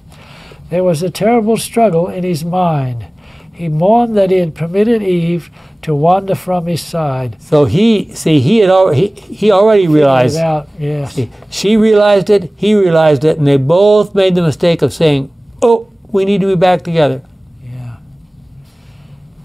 There was a terrible struggle in his mind. He mourned that he had permitted Eve to wander from his side. So he. See, he had. Al- he, he already realized. Without, yes. She realized it, he realized it, and they both made the mistake of saying, Oh, we need to be back together.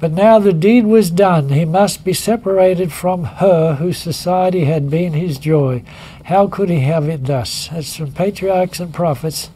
But now the deed was done. He must be separated from her whose society had been his joy. How could he have it thus? That's from Patriarchs and Prophets,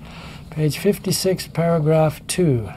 page 56, paragraph 2.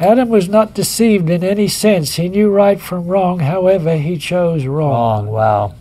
Adam was not deceived in any sense. He knew right from wrong, however, he chose wrong. Wrong, wow.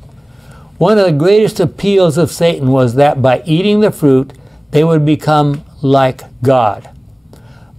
One of the greatest appeals of Satan was that by eating the fruit, they would become like God.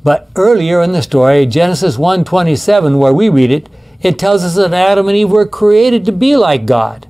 But earlier in the story, Genesis 1:27, where we read it, it tells us that Adam and Eve were created to be like God.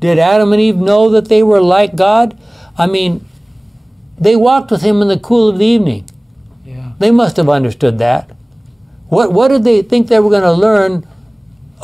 Did Adam and Eve know that they were like God? I mean, they walked with him in the cool of the evening. Yeah. They must have understood that. What, what did they think they were going to learn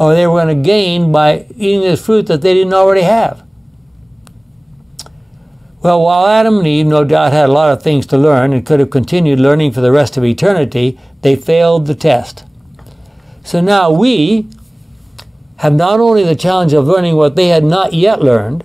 or they were going to gain by eating this fruit that they didn't already have? Well, while Adam and Eve no doubt had a lot of things to learn and could have continued learning for the rest of eternity, they failed the test. So now we have not only the challenge of learning what they had not yet learned,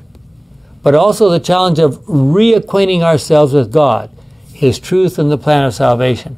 but also the challenge of reacquainting ourselves with God, His truth, and the plan of salvation.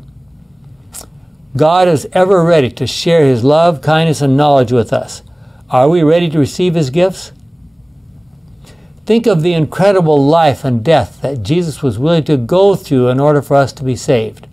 God is ever ready to share His love, kindness, and knowledge with us. Are we ready to receive His gifts? Think of the incredible life and death that Jesus was willing to go through in order for us to be saved.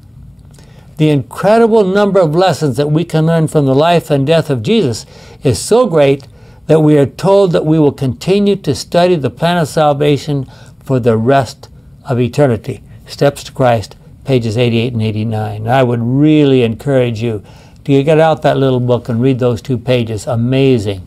The incredible number of lessons that we can learn from the life and death of Jesus is so great that we are told that we will continue to study the plan of salvation for the rest of eternity. Steps to Christ, pages 88 and 89. I would really encourage you to get out that little book and read those two pages. Amazing.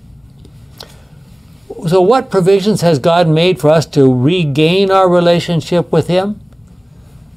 So, what provisions has God made for us to regain our relationship with Him?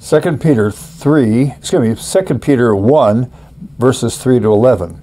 2 Peter 3, excuse me, 2 Peter 1, verses 3 to 11.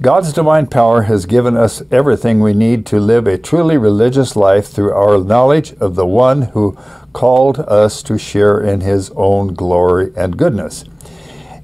God's divine power has given us everything we need to live a truly religious life through our knowledge of the one who called us to share in his own glory and goodness.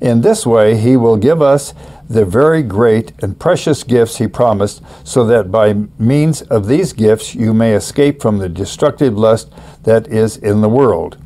In this way, he will give us the very great and precious gifts he promised, so that by means of these gifts you may escape from the destructive lust that is in the world,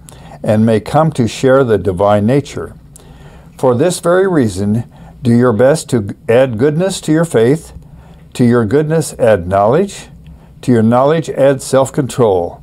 and may come to share the divine nature. For this very reason, do your best to add goodness to your faith. To your goodness, add knowledge. To your knowledge, add self control.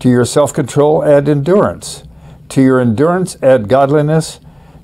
To your self control, add endurance. To your endurance, add godliness.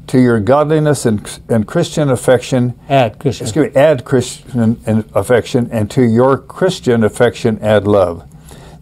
To your godliness and, and Christian affection, Add Christian. excuse me, add Christian affection. And to your Christian affection, add love.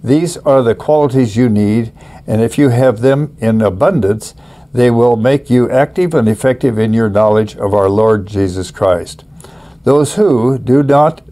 These are the qualities you need, and if you have them in abundance, they will make you active and effective in your knowledge of our Lord Jesus Christ. Those who do not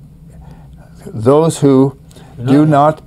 those who do not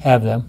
Have them.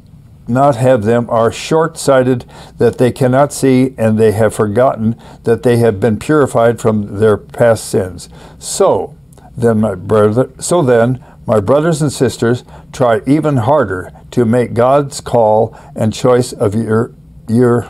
Not have them are short sighted that they cannot see, and they have forgotten that they have been purified from their past sins. So then, my brother, so then, my brothers and sisters, try even harder to make God's call and choice of your your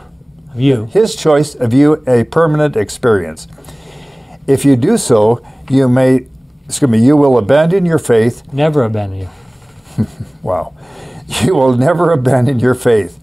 you. his choice of you a permanent experience. If you do so, you may excuse me, you will abandon your faith Never abandon you. Wow. You will never abandon your faith.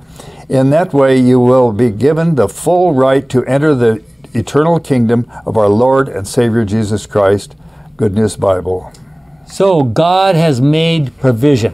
In that way, you will be given the full right to enter the eternal kingdom of our Lord and Savior Jesus Christ. Good News Bible. So God has made provision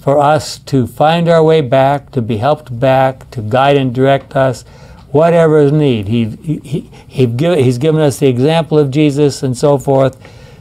for us to find our way back, to be helped back, to guide and direct us, whatever is need. He, he, he, give, he's given us the example of Jesus and so forth.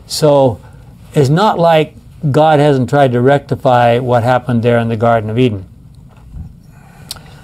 So it's not like God hasn't tried to rectify what happened there in the Garden of Eden.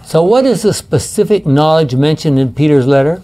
So, what is the specific knowledge mentioned in Peter's letter?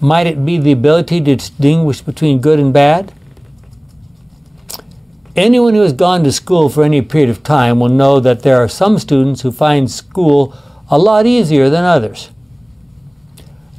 Might it be the ability to distinguish between good and bad? Anyone who has gone to school for any period of time will know that there are some students who find school a lot easier than others.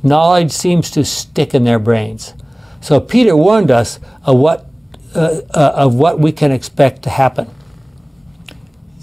Knowledge seems to stick in their brains. So Peter warned us of what, uh, uh, of what we can expect to happen.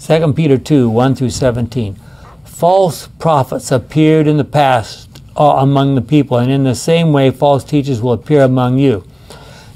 2 Peter 2 1 through 17. False prophets appeared in the past uh, among the people, and in the same way, false teachers will appear among you.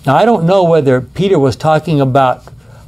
Now, I don't know whether Peter was talking about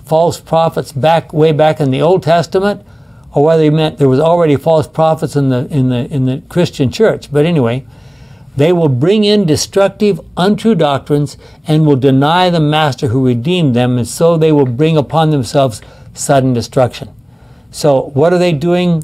false prophets back way back in the Old Testament, or whether he meant there was already false prophets in the in the in the Christian church. But anyway, they will bring in destructive, untrue doctrines and will deny the master who redeemed them, and so they will bring upon themselves sudden destruction. So, what are they doing,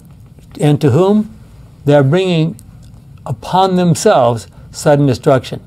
and to whom? They're bringing upon themselves sudden destruction.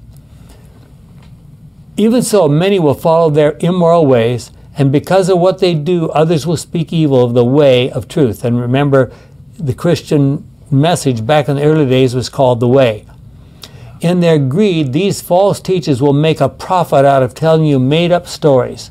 Even so, many will follow their immoral ways, and because of what they do, others will speak evil of the way of truth. And remember, the Christian message back in the early days was called the way. In their greed, these false teachers will make a profit out of telling you made up stories.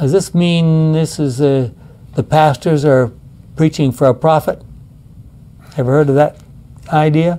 Does this mean this is a, the pastors are preaching for a profit? Ever heard of that idea?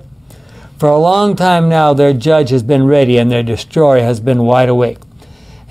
For a long time now, their judge has been ready and their destroyer has been wide awake.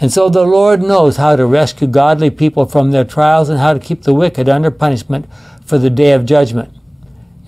And so the Lord knows how to rescue godly people from their trials and how to keep the wicked under punishment for the day of judgment.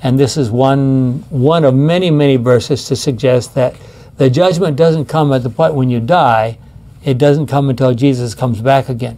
And this is one, one of many, many verses to suggest that the judgment doesn't come at the point when you die, it doesn't come until Jesus comes back again.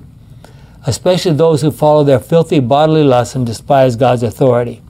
Especially those who follow their filthy bodily lusts and despise God's authority.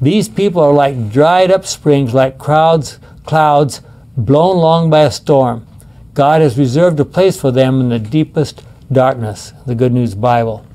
These people are like dried up springs, like crowds, clouds blown along by a storm. God has reserved a place for them in the deepest darkness. The Good News Bible.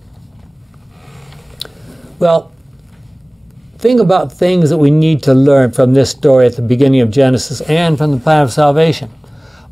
Well, think about things that we need to learn from this story at the beginning of Genesis and from the plan of salvation.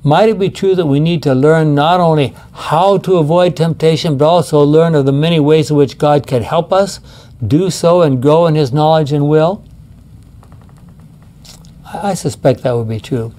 Might it be true that we need to learn not only how to avoid temptation, but also learn of the many ways in which God can help us do so and grow in His knowledge and will? I suspect that would be true.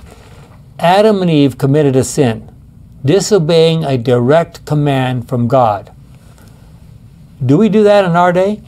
Adam and Eve committed a sin, disobeying a direct command from God. Do we do that in our day?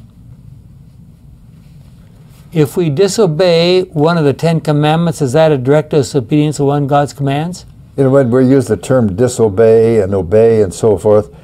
If we disobey one of the Ten Commandments, is that a direct disobedience of one of God's commands? You know, when we use the term disobey and obey and so forth,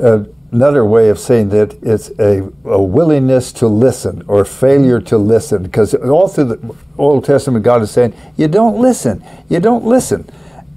uh, another way of saying that it's a, a, willingness to listen or failure to listen because all through the old testament god is saying you don't listen. You don't listen.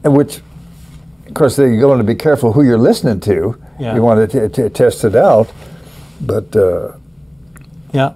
And which of course you're going to be careful who you're listening to. Yeah. you want to, t- test it out. But uh, yeah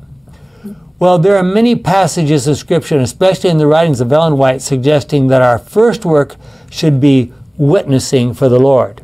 well there are many passages of scripture especially in the writings of ellen white suggesting that our first work should be witnessing for the lord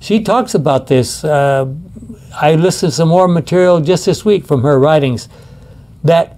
she talks about this. Uh, I listened to some more material just this week from her writings that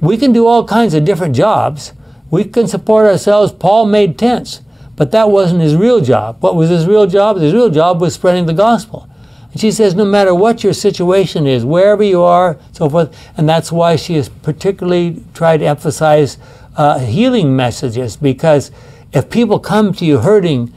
we can do all kinds of different jobs. We can support ourselves. Paul made tents, but that wasn't his real job. What was his real job? His real job was spreading the gospel. And she says, no matter what your situation is, wherever you are, so forth, and that's why she has particularly tried to emphasize uh, healing messages because if people come to you hurting,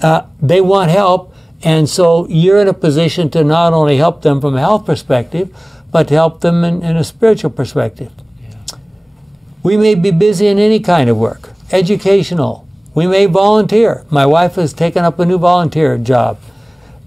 uh, they want help, and so you're in a position to not only help them from a health perspective, but to help them in, in a spiritual perspective. Yeah. We may be busy in any kind of work, educational. We may volunteer. My wife has taken up a new volunteer job,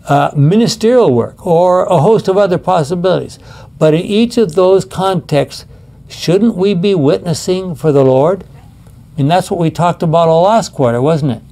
uh, ministerial work, or a host of other possibilities. But in each of those contexts, shouldn't we be witnessing for the Lord? And that's what we talked about all last quarter, wasn't it?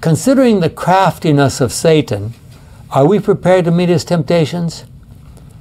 Considering the craftiness of Satan, are we prepared to meet his temptations?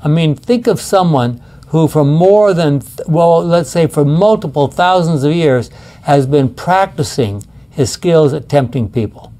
I mean, think of someone who, for more than, well, let's say for multiple thousands of years, has been practicing his skills at tempting people.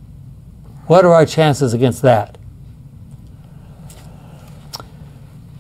What are our chances against that?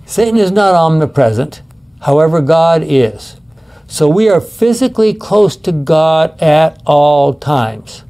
Satan is not omnipresent, however, God is. So we are physically close to God at all times.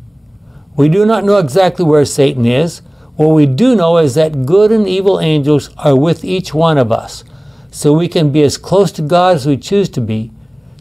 We do not know exactly where Satan is. What we do know is that good and evil angels are with each one of us, so we can be as close to God as we choose to be.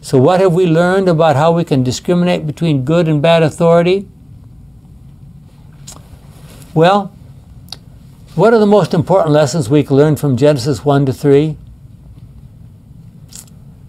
So, what have we learned about how we can discriminate between good and bad authority? Well, what are the most important lessons we can learn from Genesis 1 to 3?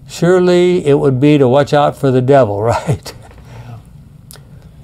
Surely it would be to watch out for the devil, right?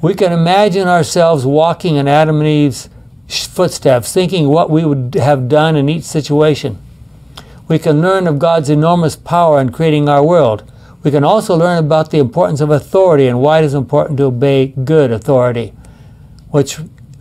We can imagine ourselves walking in Adam and Eve's footsteps, thinking what we would have done in each situation. We can learn of God's enormous power in creating our world. We can also learn about the importance of authority and why it is important to obey good authority, which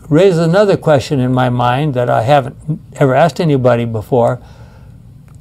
raises another question in my mind that I haven't ever asked anybody before.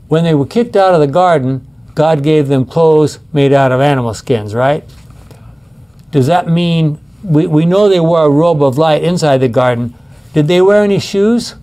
When they were kicked out of the garden, God gave them clothes made out of animal skins, right? Does that mean we, we know they wore a robe of light inside the garden. Did they wear any shoes?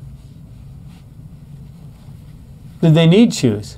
Did they need shoes?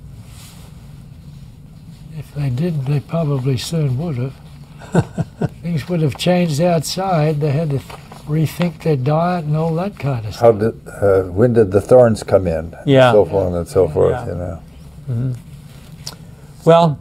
If they didn't, they probably soon would have. Things would have changed outside. They had to rethink their diet and all that kind of stuff. How did uh, when did the thorns come in? Yeah. And so on and so forth. Yeah. You know. Well,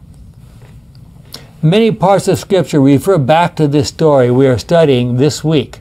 many parts of Scripture refer back to this story we are studying this week.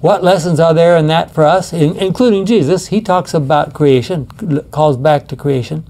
What lessons are there in that for us, in, including Jesus? He talks about creation, calls back to creation.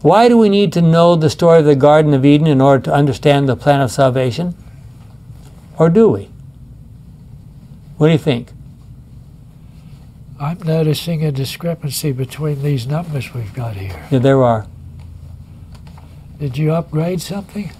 Why do we need to know the story of the Garden of Eden in order to understand the plan of salvation? Or do we? What do you think? I'm noticing a discrepancy between these numbers we've got here. Yeah, there are. Did you upgrade something?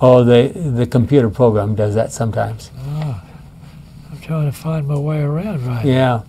Oh, the, the computer program does that sometimes. Oh, I'm trying to find my way around right. Yeah.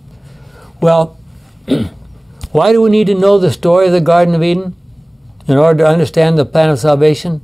Well, why do we need to know the story of the Garden of Eden in order to understand the plan of salvation?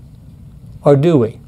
Or do we?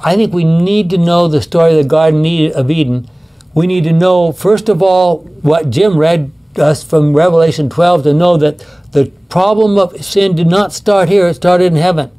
I think we need to know the story of the Garden of Eden. We need to know, first of all, what Jim read us from Revelation 12 to know that the problem of sin did not start here, it started in heaven.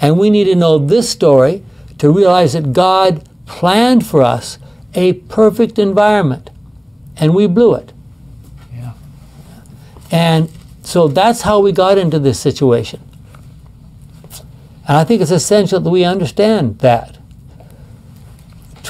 And we need to know this story to realize that God planned for us a perfect environment and we blew it. Yeah. And so that's how we got into this situation. And I think it's essential that we understand that.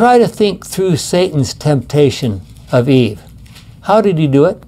Try to think through Satan's temptation of Eve. How did he do it?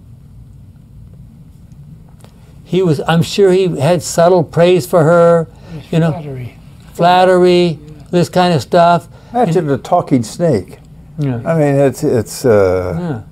He was I'm sure he had subtle praise for her, you know, flattery. flattery, this kind of stuff. Imagine a talking snake. Yeah. I mean, it's it's. Uh, Yeah.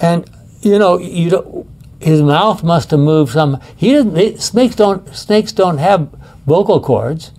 And you know, you don't, his mouth must have moved some. He didn't. They, snakes don't. Snakes don't have vocal cords.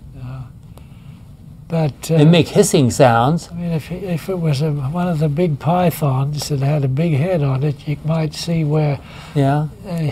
But uh, They make hissing sounds. I mean, if if it was a, one of the big pythons that had a big head on it, you might see where Yeah. uh,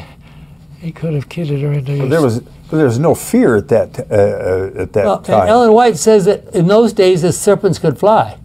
he could have kidded her into. Well, there was there was no fear at that uh, uh, at that Well, and time. Ellen White says that in those days the serpents could fly.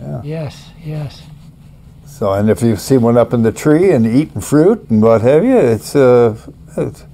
Yeah. Yes, yes. so, and if you see one up in the tree and eating fruit and what have you, it's uh, it's,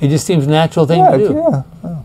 It just seems a natural thing yeah, to do. yeah.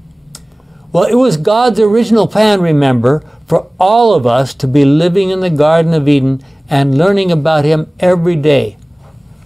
Well, it was God's original plan, remember, for all of us to be living in the Garden of Eden and learning about Him every day.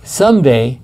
Someday,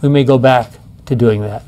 we may go back to doing that.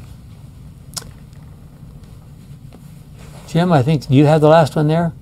Jim, I think you have the last one there.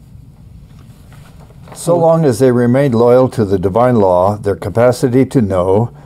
So long as they remained loyal to the divine law, their capacity to know,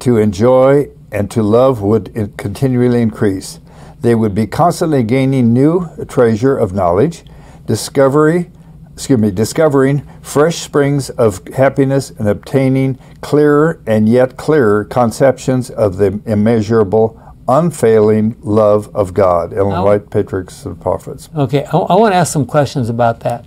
to enjoy, and to love would continually increase. They would be constantly gaining new treasure of knowledge, discovery, excuse me, discovering fresh springs of happiness and obtaining clearer and yet clearer conceptions of the immeasurable, unfailing love of God. Ellen Now- White, Patriarchs of Prophets. Okay, I, I want to ask some questions about that.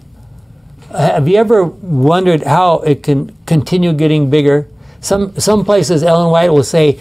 Have you ever wondered how it can continue getting bigger? Some some places, Ellen White will say,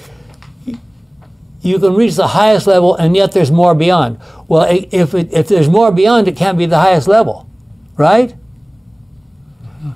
you can reach the highest level, and yet there's more beyond. Well, if it, if there's more beyond, it can't be the highest level, right?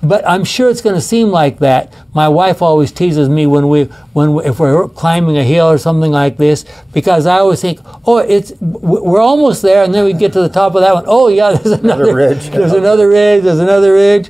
But I'm sure it's going to seem like that. My wife always teases me when we, when we, if we're climbing a hill or something like this, because I always think, oh, it's we're almost there, and then we get to the top of that one. Oh, yeah, there's another, ridge. There's another ridge. There's another ridge.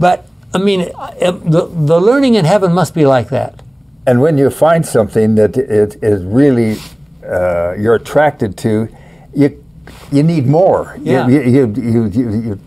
But I mean, the the learning in heaven must be like that. And when you find something that it is really uh, you're attracted to, you you need more. You- Yeah. You, you, you, you, you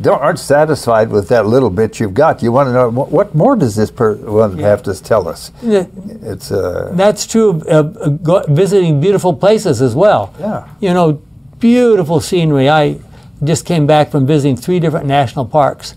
don't aren't satisfied with that little bit you've got. You want to know what, what more does this per- one have to tell us? Yeah. It's uh, That's true of uh, go, visiting beautiful places as well. Yeah. You know, beautiful scenery. I just came back from visiting three different national parks.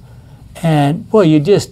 And boy, you just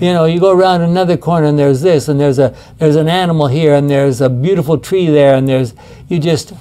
you know, you go around another corner and there's this and there's a there's an animal here and there's a beautiful tree there and there's you just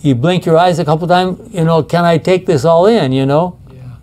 you blink your eyes a couple times, you know, can I take this all in, you know? Yeah.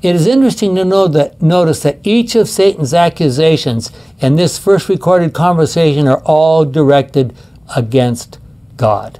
It is interesting to know that, notice that each of Satan's accusations in this first recorded conversation are all directed against God.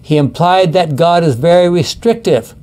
He implied that God is very restrictive.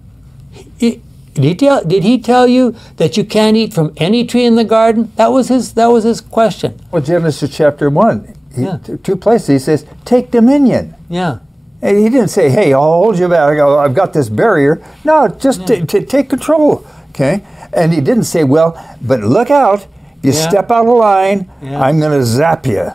Did, he tell, did he tell you that you can't eat from any tree in the garden? That was his, that was his question. well Genesis chapter one. He, Yeah. Two places he says, "Take dominion." Yeah. And he didn't say, "Hey, I'll hold you back. I've got this barrier." No, just Yeah. take control. Okay. And he didn't say, "Well, but look out! You Yeah. step out of line. I'm going to zap you."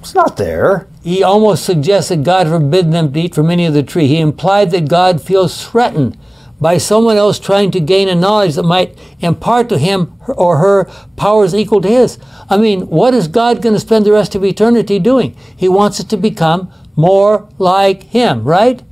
It's not there. He almost suggested God forbid them to eat from any of the tree. He implied that God feels threatened by someone else trying to gain a knowledge that might impart to him or her powers equal to his. I mean, what is God going to spend the rest of eternity doing? He wants it to become more like him, right?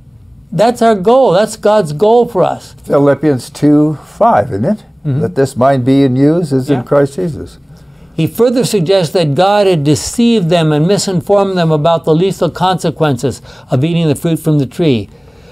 That's our goal. That's God's goal for us. Philippians two five, isn't it? Mm-hmm. That this mind be in you is. Yeah. in Christ Jesus. He further suggests that God had deceived them and misinformed them about the lethal consequences of eating the fruit from the tree.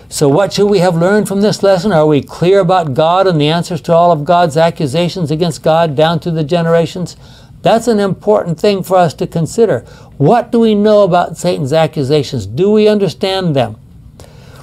So, what should we have learned from this lesson? Are we clear about God and the answers to all of God's accusations against God down through the generations? That's an important thing for us to consider. What do we know about Satan's accusations? Do we understand them?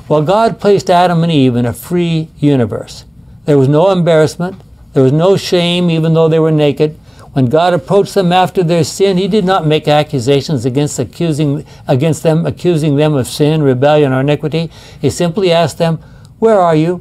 Well, God placed Adam and Eve in a free universe. There was no embarrassment, there was no shame, even though they were naked. When God approached them after their sin, He did not make accusations against accusing against them, accusing them of sin, rebellion, or iniquity. He simply asked them, "Where are you?"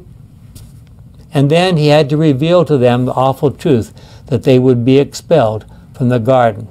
And then He had to reveal to them the awful truth that they would be expelled from the garden.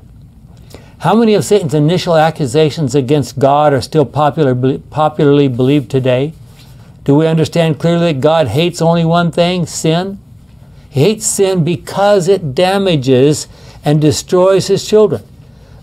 How many of Satan's initial accusations against God are still popular, popularly believed today? Do we understand clearly that God hates only one thing sin? Hates sin because it damages and destroys his children.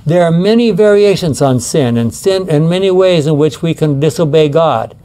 There are many variations on sin and sin and many ways in which we can disobey God.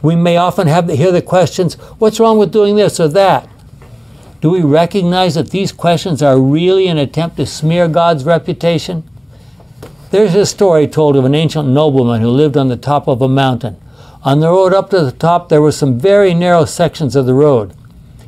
We may often have to hear the questions, what's wrong with doing this or that? Do we recognize that these questions are really an attempt to smear God's reputation? There's a story told of an ancient nobleman who lived on the top of a mountain. On the road up to the top, there were some very narrow sections of the road.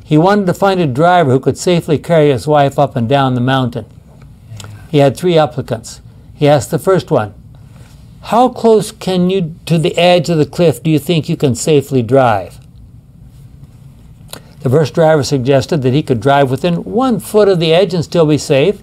He wanted to find a driver who could safely carry his wife up and down the mountain. He had three applicants. He asked the first one, How close can you to the edge of the cliff do you think you can safely drive? The first driver suggested that he could drive within one foot of the edge and still be safe.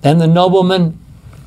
Then the nobleman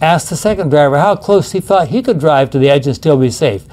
asked the second driver how close he thought he could drive to the edge and still be safe.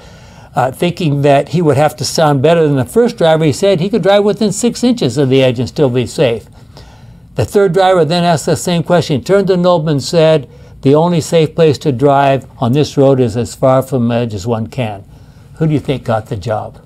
Uh, thinking that he would have to sound better than the first driver, he said he could drive within six inches of the edge and still be safe. The third driver then asked the same question, he turned to nobleman and said, The only safe place to drive on this road is as far from the edge as one can. Who do you think got the job?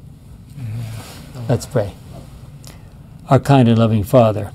Let's pray. Our kind and loving Father,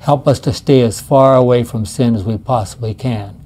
help us to stay as far away from sin as we possibly can.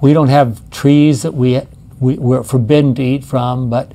We don't have trees that we, we, we're forbidden to eat from, but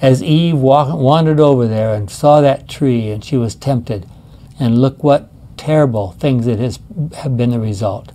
as Eve walk, wandered over there and saw that tree and she was tempted, and look what terrible things it has have been the result.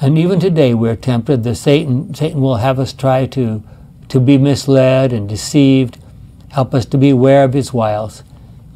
And even today we're tempted that Satan, Satan will have us try to, to be misled and deceived, help us to be aware of his wiles.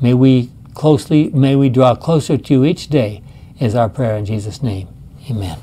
May we closely, may we draw closer to you each day is our prayer in Jesus' name. Amen.